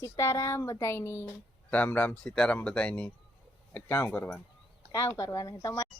સીતારામ બધાયની. રામ રામ સીતારામ બધાયની. આજ કામ કરવાનું. કામ કરવાનું તમારે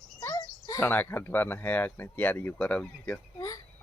ચણા કાઢવાના હે આજને તૈયારીઓ કરાવી દીધો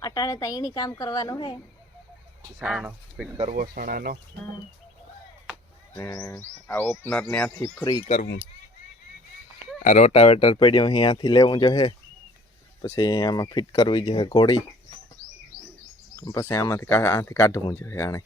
અટાણે તો એની કામ કરવાનું છે સાણો ફિટ કરવો સણાનો. ને આ ઓપનર ને આથી ફ્રી કરવું. આ રોટાવેટર પડ્યો અહીંયાથી લેવું જો હે. પછી આમાં ફિટ કરવી જોઈએ ઘોડી. પછી આમાંથી આથી કાઢવું જોઈએ આને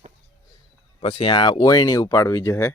પછી આ ઓયણી ઉપાડવી જોઈએ.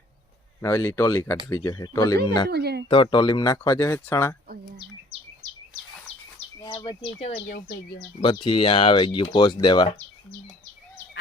ને ઓલી ટોલી કાઢવી જોઈએ. ટોલીમાં તો ટોલીમાં નાખવા જોઈએ સણા બધી આ આવે ગયું પોસ દેવા.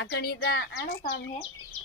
આગળ તો આનું કામ છે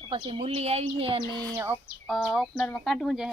પછી મૂલી આવી છે અને ઓપનરમાં કાઢવું છે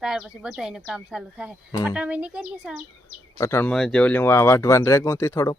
ત્યાર પછી બધાયનું કામ ચાલુ થાય. હમ. અટાણે નીકળીએ અટણમાં જે ઓલી વાઢવાનું રેગું હતી થોડુંક?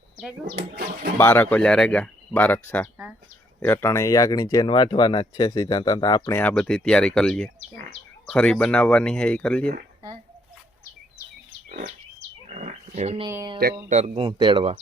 બારક ઓલ્યા રેગા બારક સા હા. અટાણે એ આગળ જેને વાઢવાના જ છે સીધા. તો આપણે આ બધી તૈયારી કરી લઈએ. ખરી બનાવવાની હે એ કરી લઈએ. ટ્રેક્ટર ગું તેડવા.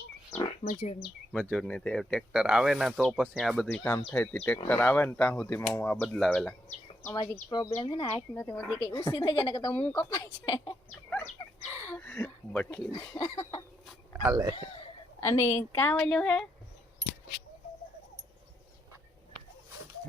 મજૂર મજૂરની તે ટ્રેક્ટર આવે ને તો પછી આ બધી કામ થાય તે ટ્રેક્ટર આવે ને ત્યાં સુધીમાં હું આ બદલાવેલા. અમારી પ્રોબ્લેમ છે ને હાઈટ નથી હોતી કઈ ઉસી થઈ જાય ને કે તો હું કપાય છે. બટલી. હાલે. અને કાં ઓલું હે?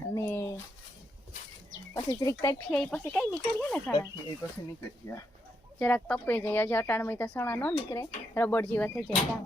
અને પછી જરીક તપી આવી પછી કઈ નીકળીએ ને ખાણા પછી નીકળી ગયા જરાક તપે જાય હજી અટાણમાં તો સણા ન નીકળે રબડ જેવા થઈ જાય કામ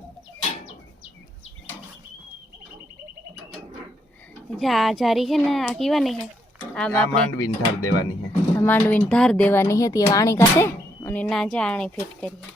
જા જારી છે ને આ કીવાની છે આમ આપણે માંડવીને ધાર દેવાની હે આ ધાર દેવાની કાતે અને ના જા આણી ફિટ કરીએ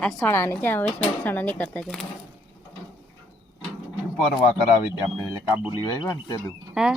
આ સણાને વેસ સણા નીકળતા જાય પરવા કરાવી હતી આપણે એટલે કાબુલી ને હા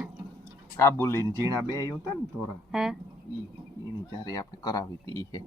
કાબુલી ને ઝીણા બે આવ્યું હતા ને થોડા હા? એની જ્યારે આપણે કરાવી હતી એ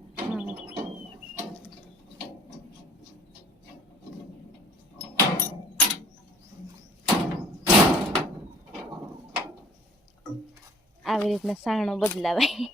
આવી રીતના સાણો બદલાવાય.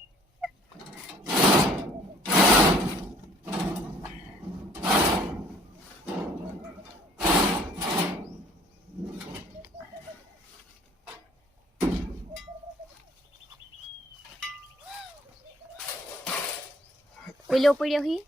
ઓલો પડ્યો હી?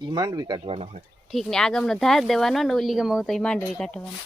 ઈ માંડવી કાઢવાનો હોય. ઠીક ને આગમનો ધાર દેવાનો ને ઓલી ગમો તો ઈ માંડવી કાઢવાનો.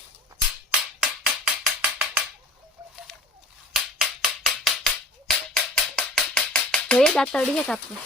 જોઈએ દાતરડી હે કાપવું.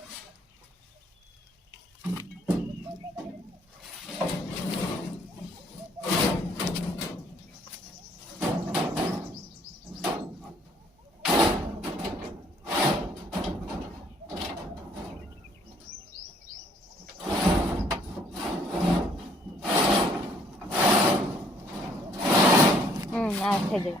આ થઈ ગયું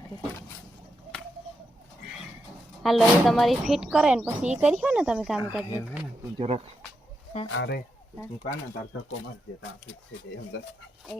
હાલો એ તમારી ફિટ કરે ને પછી એ કરી ને તમે કામ કરજો. જરાક હા. અરે તું કાને તાર ધક્કો મારજે તા ફિટ થઈ જાય એમ જા. એ.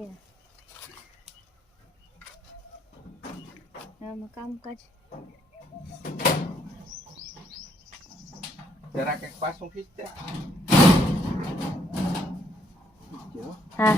આમાં કામકાજ જરાક એક પાછું ખીચતે હા.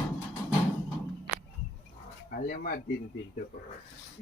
હાલે માં ધીન ધીન ધક્કો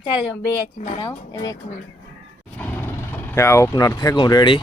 ચાલો જો બે હાથી મારા એક મિનિટ આ ઓપનર થેગું રેડી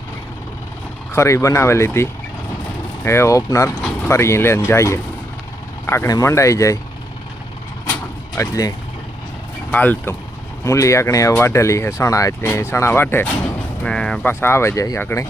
ખરી બનાવેલી હતી હે ઓપનર ખરી લઈને જઈએ. આકણે મંડાઈ જાય. એટલે હાલતું. મૂલી આકણે વાઢેલી છે સણા એટલે સણા વાઢે ને પાછા આવે જાય આકણે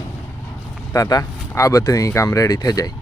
તાતા આ બધું કામ રેડી થઈ જાય.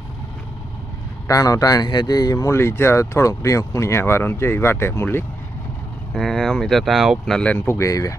ટાણો ટાણ હે જે મૂલી જ થોડુંક રીયું ખૂણિયા વાળું જે વાટે મૂલી. અમે તો ત્યાં ઓપનર લઈને પૂગે આવ્યા.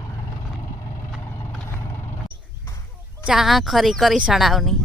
ચા ખરી કરી સણાવની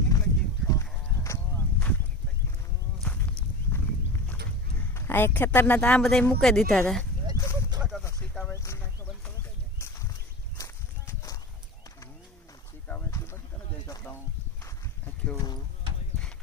આ એક ખેતરના તો આ બધા મૂકી દીધા હતા.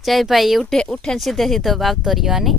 જય ભાઈ ઉઠે ઉઠે ને સીધે સીધો આવતો રહ્યો આની.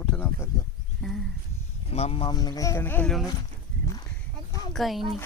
ઉઠે ના ઉતરજો મામ મામ ને કઈ કને કલ્યો ને કઈ નહીં.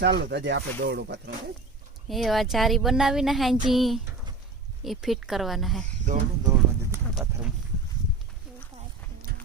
ચાલો તો આજે આપણે દોડો પાત્ર એ આ ચારી બનાવીને હાંજી એ ફિટ કરવાના હે. દોડો દોડો પાત્ર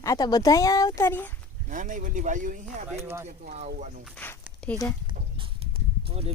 આ તો બધા અહીંયા આવતા રહ્યા? ના નહીં બધી ભાઈઓ અહીં આ બેન કે તું આવવાનું. ઠીક હે. ઓલો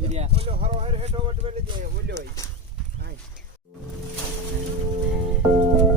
હરો હર હેઠો વટ વેલે જાય ઓલો હોય. હાય. Thank you.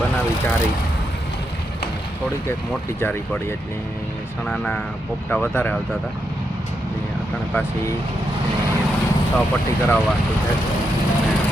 બનાવી ચારી થોડીક એક મોટી ચારી પડી એટલે સણાના પોપટા વધારે આવતા હતા. ને આપણે પાછી છ પટ્ટી કરાવવા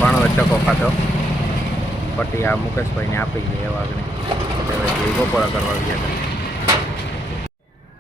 ભણવે ચકો ખાતો પટ્ટી આ મુકેશભાઈને આપી દે એવા આગળ એટલે કરવા ગયા હતા.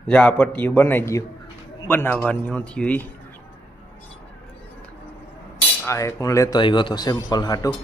જા આ પટ્ટીઓ બનાવી ગયું બનાવવાનું થયું આ એક હું લેતો આવ્યો હતો સિમ્પલ હાટું.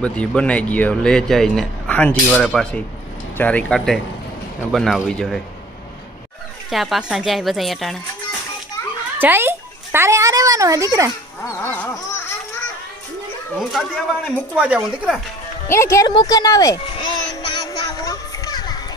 બધી બનાવી ગયો લે લે જઈને હાંજી વારે પાછી ચારી કાઢે બનાવવી જોઈએ ચા પાસા જાય બધા અટાણે. જઈ તારે આ રહેવાનું હે દીકરા? હા હા હા હું કાઢી આવવાને મૂકવા જાઉં દીકરા? એને ઘેર મૂકે ના આવે.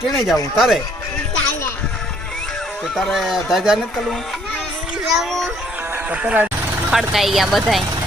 કેને જાઉં તારે? તો તારે દાદા ને કલું ખડકાઈ ગયા બધાય.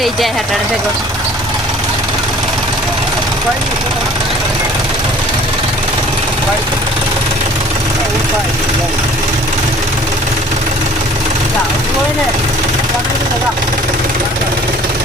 ઈ જાય અટાણે ભેગો.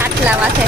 આટલા માથે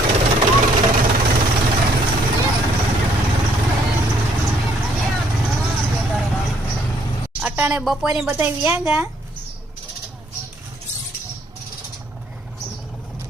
અટાણે બપોરે બધા વ્યા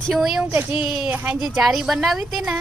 થયું એવું કે જે હાંજી જારી બનાવી હતી ને,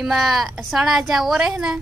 એમાં સણા જ્યાં ઓરે ને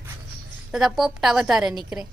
બધા પોપટા વધારે નીકળે.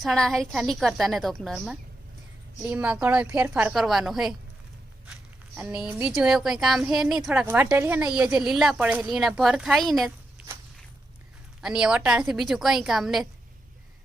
સણા હરીખા નીકળતા ને ઓપનરમાં એટલે એમાં ઘણો ફેરફાર કરવાનો હે. અને બીજું એવું કંઈ કામ હે નહીં, થોડાક વાટેલી હે ને એ જે લીલા પડે એટલે એના ભર થાય ને. અને એ વટાણથી બીજું કંઈ કામ ને.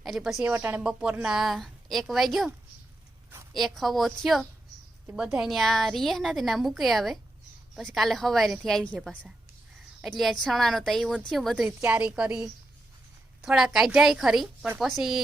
એટલે પછી એ વટાણે બપોરના એક વાગ્યો, એક હવો થયો તે બધાને આ રીએ ને, તેના મૂકે આવે. પછી કાલે સવારેથી આવી છે પાછા. એટલે આજ સણાનું તો એવું થયું બધું તૈયારી કરી. થોડા કાઢ્યાય ખરી, પણ પછી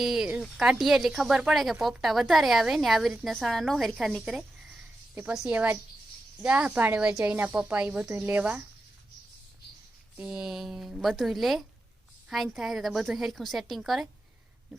કાઢીએ એટલે ખબર પડે કે પોપટા વધારે આવે ને આવી રીતના સણા ન હરખા નીકળે. તે પછી એવા ગાહ ભાણેવા જઈને પપ્પા એ બધું લેવા. તે બધું લે. હાઈન થાય તો બધું હરખું સેટિંગ કરે.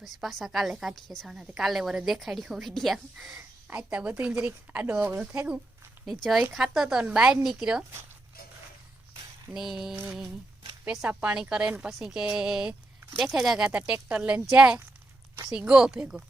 પછી પાછા કાલે કાઢીએ સણા તે કાલે વરે દેખાડ્યું વિડીયા આજ તો બધું ઇન્જરી આડો અવળું થઈ ગયું. ને જય ખાતો તો ને બહાર નીકળ્યો. ને પેશાબ પાણી કરે ને પછી કે દેખે જાય કે ટ્રેક્ટર લઈને જાય, પછી ગો ભેગો.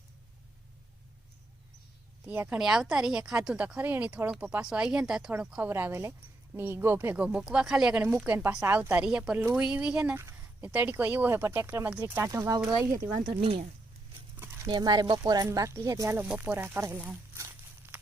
ત્યાં ઘણી આવતા રહી ખાધું તો ખરી, એની થોડુંક પાછું આવીએ ને ત્યાં થોડુંક ખવડાવે લે. ને ગો ભેગો મૂકવા ખાલી આગળ મૂકે ને પાછા આવતા રહીએ પણ લૂ એવી છે ને તડકો એવો છે પણ ટ્રેક્ટરમાં જરીક ટાંટો વાવડો આવી હતી વાંધો નહીં આવે. ને મારે બપોરાને બાકી છે હાલો બપોરા કરેલા.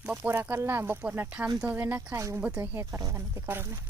બપોરા કરલા બપોરના ઠામ ધોવે ના ખાય હું બધું હે કરવાનું તે કરેલા